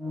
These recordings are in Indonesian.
Oke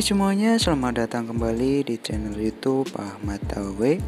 semuanya, selamat datang kembali di channel YouTube Ahmad Tawe.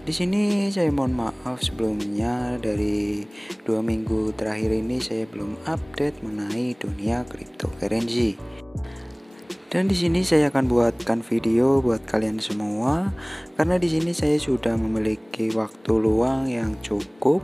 Di sini saya mohon maaf sebelumnya dari dua minggu terakhir ini saya belum update mengenai dunia cryptocurrency. Dan di sini saya akan buatkan video buat kalian semua karena di sini saya sudah memiliki waktu luang yang cukup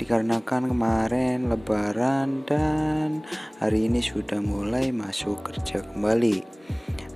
dikarenakan kemarin lebaran dan hari ini sudah mulai masuk kerja kembali.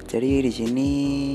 Jadi di sini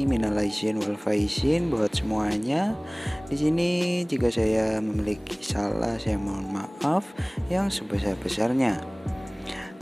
minal aizin wal faizin buat semuanya. Di sini jika saya memiliki salah saya mohon maaf yang sebesar-besarnya.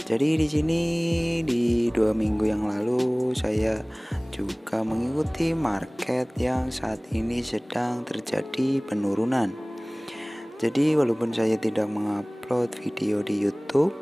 Jadi di sini di dua minggu yang lalu saya juga mengikuti market yang saat ini sedang terjadi penurunan. Jadi walaupun saya tidak mengupload video di YouTube,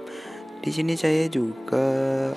di sini saya juga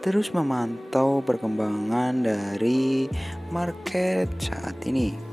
terus memantau perkembangan dari market saat ini.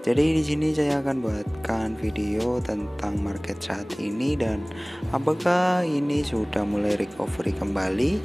Jadi di sini saya akan buatkan video tentang market saat ini dan apakah ini sudah mulai recovery kembali.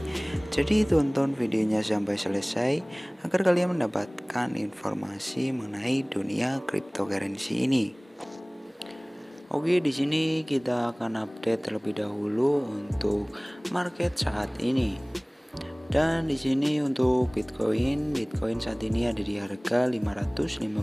Jadi tonton videonya sampai selesai agar kalian mendapatkan informasi mengenai dunia cryptocurrency ini. Oke, di sini kita akan update terlebih dahulu untuk market saat ini. Dan di sini untuk Bitcoin, Bitcoin saat ini ada di harga 559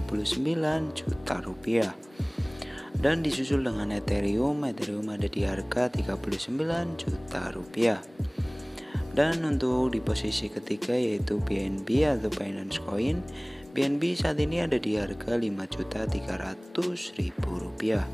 juta rupiah. Dan disusul dengan Ethereum, Ethereum ada di harga 39 juta rupiah. Dan untuk di posisi ketiga yaitu BNB atau Binance Coin, BNB saat ini ada di harga 5.300.000 rupiah.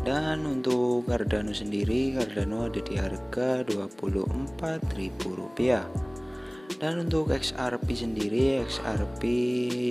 Dan untuk Cardano sendiri, Cardano ada di harga Rp24.000. Dan untuk XRP sendiri, XRP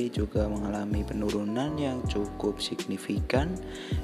juga mengalami penurunan yang cukup signifikan.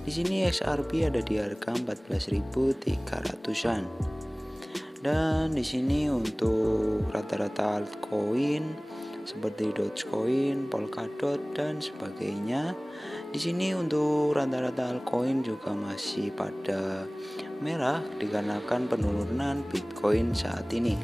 Di sini XRP ada di harga 14.300-an. Dan di sini untuk rata-rata altcoin seperti Dogecoin, Polkadot dan sebagainya. Di sini untuk rata-rata altcoin juga masih pada merah dikarenakan penurunan Bitcoin saat ini.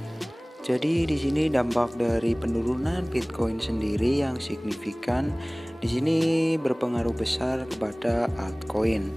Jadi di sini dampak dari penurunan Bitcoin sendiri yang signifikan di sini berpengaruh besar kepada altcoin.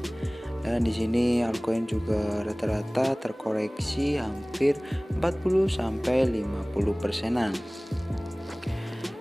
Dan di sini altcoin juga rata-rata terkoreksi hampir 40 sampai 50 persenan.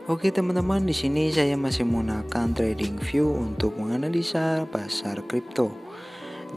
Oke teman-teman, di sini saya masih menggunakan trading view untuk menganalisa pasar kripto.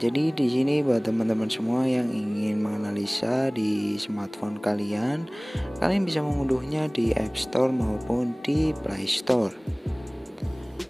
Jadi di sini buat teman-teman semua yang ingin menganalisa di smartphone kalian, kalian bisa mengunduhnya di App Store maupun di Play Store.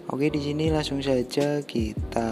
Oke, di sini langsung saja kita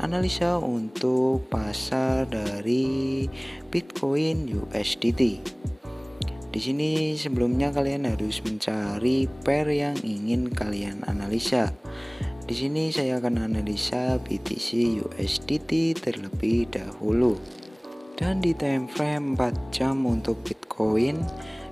analisa untuk pasar dari Bitcoin USDT. Di sini sebelumnya kalian harus mencari pair yang ingin kalian analisa. Di sini saya akan analisa BTC USDT terlebih dahulu. Dan di time frame 4 jam untuk Bitcoin,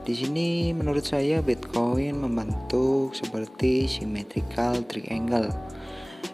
di sini menurut saya Bitcoin membentuk seperti symmetrical triangle.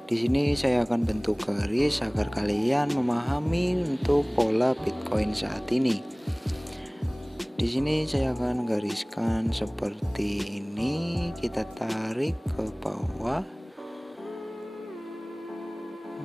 Di sini saya akan bentuk garis agar kalian memahami untuk pola Bitcoin saat ini. Di sini saya akan gariskan seperti ini, kita tarik ke bawah.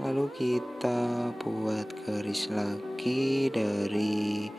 Lalu kita buat garis lagi dari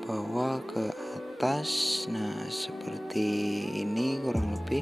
bawah ke atas. Nah, seperti ini kurang lebih.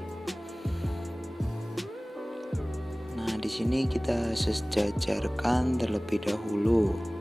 Nah, di sini kita sejajarkan terlebih dahulu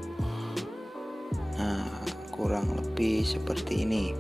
lebih seperti ini.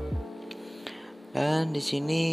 Dan di sini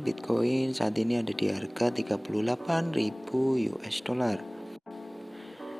Bitcoin saat ini ada di harga 38.000 US dollar.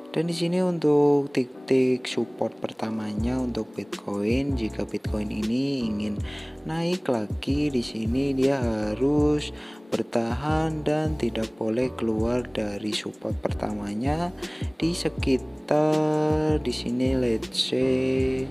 Dan di sini untuk titik support pertamanya untuk Bitcoin, jika Bitcoin ini ingin naik lagi di sini dia harus bertahan dan tidak boleh keluar dari support pertamanya di sekitar di sini let's say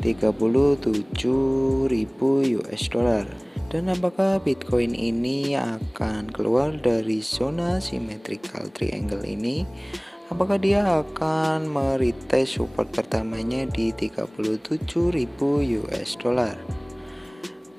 37.000 US dollar. Dan apakah Bitcoin ini akan keluar dari zona symmetrical triangle ini? Apakah dia akan meretest support pertamanya di 37.000 US dollar?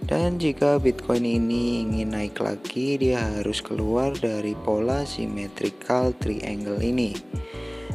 Dan jika Bitcoin ini ingin naik lagi, dia harus keluar dari pola symmetrical triangle ini.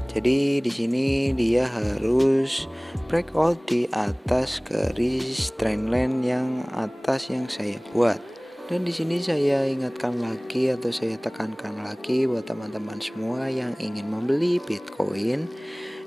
Jadi di sini dia harus breakout di atas garis trendline yang atas yang saya buat. Dan di sini saya ingatkan lagi atau saya tekankan lagi buat teman-teman semua yang ingin membeli Bitcoin.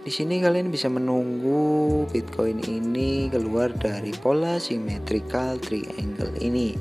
Di sini kalian bisa menunggu Bitcoin ini keluar dari pola symmetrical triangle ini.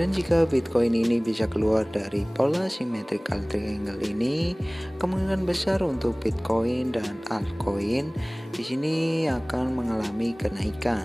Dan jika Bitcoin ini bisa keluar dari pola symmetrical triangle ini, kemungkinan besar untuk Bitcoin dan altcoin di sini akan mengalami kenaikan.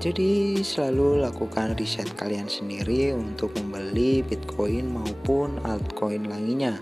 Jadi selalu lakukan riset kalian sendiri untuk membeli Bitcoin maupun altcoin lainnya.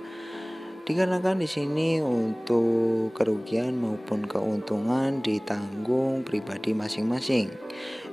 Dikarenakan di sini untuk kerugian maupun keuntungan ditanggung pribadi masing-masing.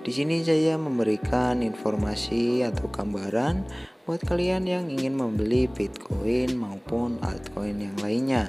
Di sini saya memberikan informasi atau gambaran buat kalian yang ingin membeli Bitcoin maupun altcoin yang lainnya.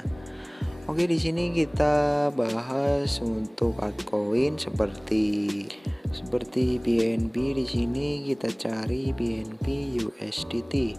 Oke, di sini kita bahas untuk altcoin seperti seperti BNB di sini kita cari BNB USDT.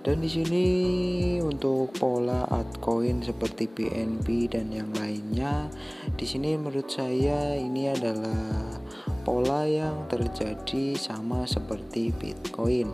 Dan di sini untuk pola altcoin seperti BNB dan yang lainnya, di sini menurut saya ini adalah pola yang terjadi sama seperti Bitcoin.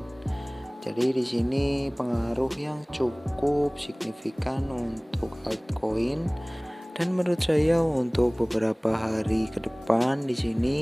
Jadi di sini pengaruh yang cukup signifikan untuk altcoin dan menurut saya untuk beberapa hari ke depan di sini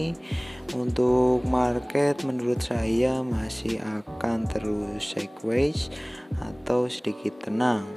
untuk market menurut saya masih akan terus sideways atau sedikit tenang.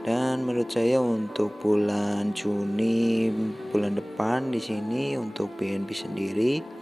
Dan menurut saya untuk bulan Juni bulan depan di sini untuk BNB sendiri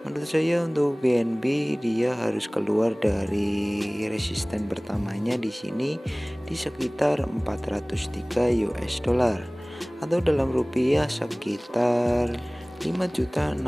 menurut saya untuk BNB dia harus keluar dari resisten pertamanya di sini di sekitar 403 US dollar atau dalam rupiah sekitar 5.600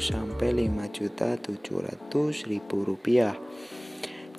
sampai 5.700 ribu rupiah.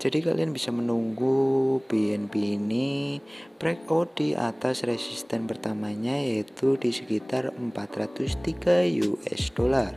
Jadi kalian bisa menunggu BNB ini breakout di atas resisten pertamanya yaitu di sekitar 403 US dollar.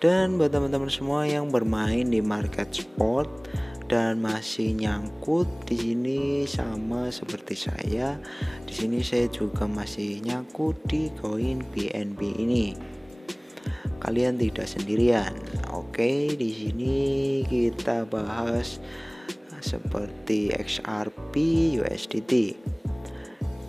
Dan buat teman-teman semua yang bermain di market spot dan masih nyangkut di sini sama seperti saya di sini saya juga masih nyangkut di koin BNB ini kalian tidak sendirian. Oke, di sini kita bahas seperti XRP USDT.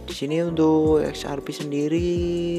Di sini untuk XRP sendiri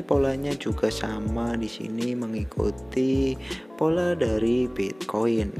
polanya juga sama di sini mengikuti pola dari Bitcoin.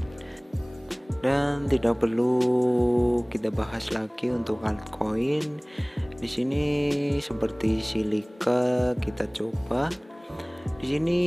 Dan tidak perlu kita bahas lagi untuk altcoin. Di sini seperti silika kita coba di sini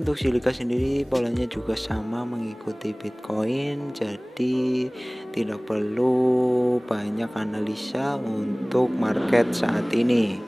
untuk silika sendiri polanya juga sama mengikuti Bitcoin, jadi tidak perlu banyak analisa untuk market saat ini.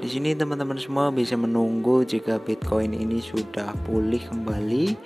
Di sini teman-teman semua bisa menunggu jika Bitcoin ini sudah pulih kembali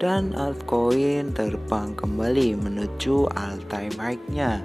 dan altcoin terbang kembali menuju all time high-nya.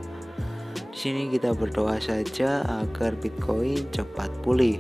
Di sini kita berdoa saja agar Bitcoin cepat pulih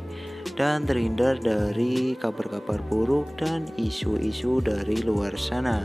dan terhindar dari kabar-kabar buruk dan isu-isu dari luar sana.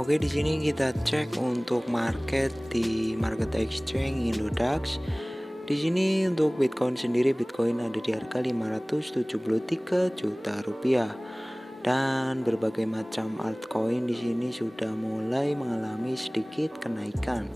Oke, di sini kita cek untuk market di market exchange Indodax. Di sini untuk Bitcoin sendiri Bitcoin ada di harga 573 juta rupiah dan berbagai macam altcoin di sini sudah mulai mengalami sedikit kenaikan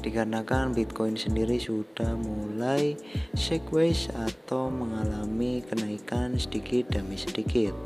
dikarenakan Bitcoin sendiri sudah mulai sideways atau mengalami kenaikan sedikit demi sedikit.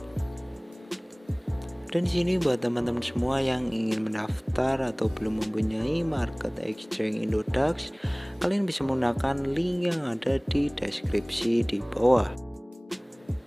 Dan di sini buat teman-teman semua yang ingin mendaftar atau belum mempunyai market exchange Indodax, kalian bisa menggunakan link yang ada di deskripsi di bawah.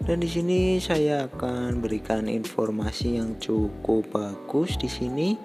Dan di sini saya akan berikan informasi yang cukup bagus di sini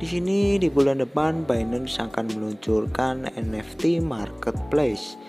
di sini di bulan depan Binance akan meluncurkan NFT marketplace.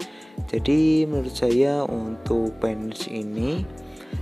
Jadi menurut saya untuk Binance ini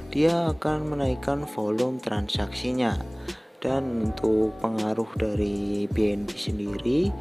dia akan menaikkan volume transaksinya Dan untuk pengaruh dari BNB sendiri,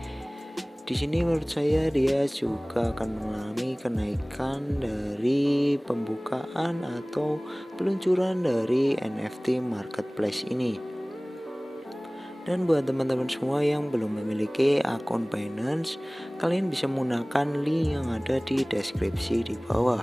di sini menurut saya dia juga akan mengalami kenaikan dari pembukaan atau peluncuran dari NFT marketplace ini. Dan buat teman-teman semua yang belum memiliki akun Binance, kalian bisa menggunakan link yang ada di deskripsi di bawah.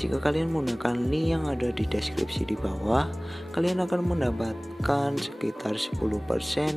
Jika kalian menggunakan link yang ada di deskripsi di bawah, kalian akan mendapatkan sekitar 10%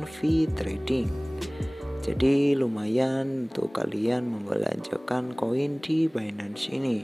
fee trading. Jadi lumayan untuk kalian membelanjakan koin di Binance ini.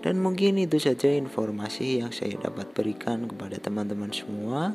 Dan mungkin itu saja informasi yang saya dapat berikan kepada teman-teman semua.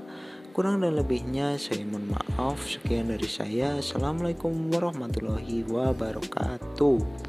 Kurang dan lebihnya saya mohon maaf. Sekian dari saya. Assalamualaikum warahmatullahi wabarakatuh.